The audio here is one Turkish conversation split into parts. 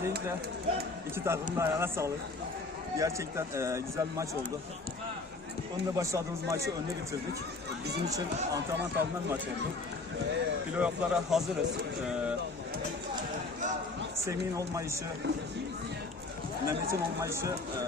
Öncelikle iki takımın da ayağına sağlık. Gerçekten e, güzel bir maç oldu. Önde başladığımız maçı önde bitirdik. Bizim için antrenman bir maç oldu. Playoff'lara hazırız. E, Semih'in olmayışı, Mehmet'in olmayışı e,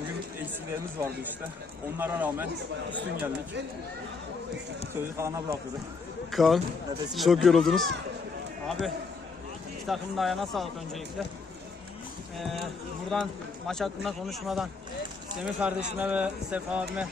bugün eksilerimiz vardı işte. Onlara rağmen üstün geldik. Sözü Kaan'a bırakıyorduk. Kaan, Nefesim çok yoruldunuz. Abi iki takımın da ayağına sağlık öncelikle. Ee, buradan maç hakkında konuşmadan Semih kardeşime ve Sefa abime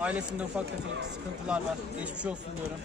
ailesinde ufak tefek sıkıntılar var. Geçmiş olsun diyorum.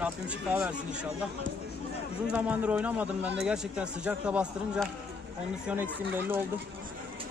Rabbim şifa versin inşallah. Uzun zamandır oynamadım ben de gerçekten sıcakta bastırınca kondisyon eksiğim belli oldu.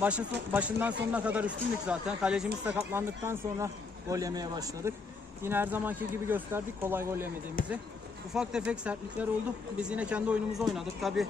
Başın, başından sonuna kadar üstündük zaten. Kalecimiz sakatlandıktan sonra gol yemeye başladık. Yine her zamanki gibi gösterdik kolay gol yemediğimizi. Ufak tefek sertlikler oldu. Biz yine kendi oyunumuzu oynadık. Tabi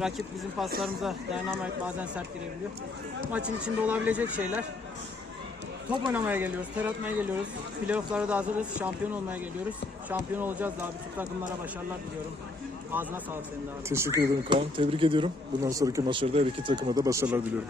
rakip bizim paslarımıza dayanamayıp bazen sert girebiliyor. Maçın içinde olabilecek şeyler. Top oynamaya geliyoruz, ter atmaya geliyoruz. Playoff'lara da hazırız, şampiyon olmaya geliyoruz. Şampiyon olacağız daha bütün takımlara başarılar diliyorum. Ağzına sağlık senin de abi. Teşekkür ederim Kaan. Tebrik ediyorum. Bundan sonraki maçlarda her iki takıma da başarılar diliyorum.